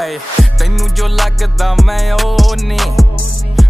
ਏ ਤੈਨੂੰ ਜੋ ਲੱਗਦਾ ਮੈਂ ਉਹ ਨਹੀਂ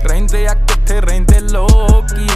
ਰਹਿੰਦੇ ਆ ਕਿੱਥੇ, ਰਹਿੰਦੇ ਲੋਕੀ।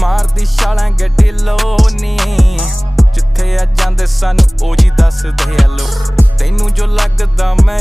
ਮਾਰਦੀ ਛਾਲਾਂ ਗੱਡੀ ਲੋਨੀ। ਜਿੱਥੇ ਆ ਜਾਂਦੇ ਸਾਨੂੰ, ਉਹ ਜੀ ਦੱਸਦੇ ਆ ਲੋ। ਤੈਨੂੰ ਜੋ ਲੱਗਦਾ ਮੈਂ